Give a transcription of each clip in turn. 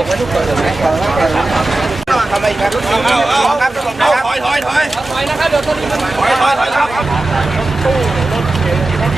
ส่งไว้ทุกคนถูกไหมทำไมครับถอาถอาถอาครับถอาถอยถอยถอยถอยนะครับเบถอยวตัยนี้มันถอยถอยถอยครับตู้รถเข็นรถ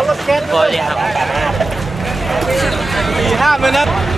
ก็ถอยครับสี่ห้าเมตร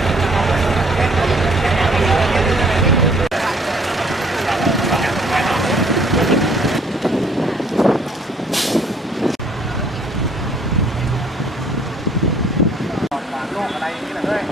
โยกอะไรนี่แหละเฮ้ย